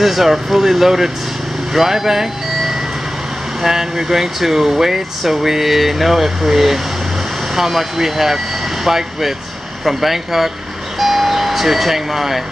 is our fully loaded dry bag and we're going to wait so we know if we how much we have biked with from Bangkok to Chiang Mai.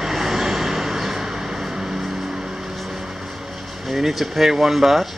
You need to pay one baht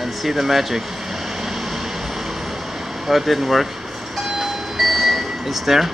and see the magic. Oh, it didn't work. It's there.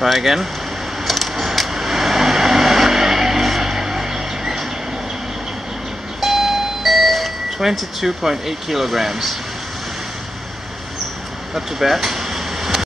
Try again. Twenty-two point eight kilograms. Not too bad.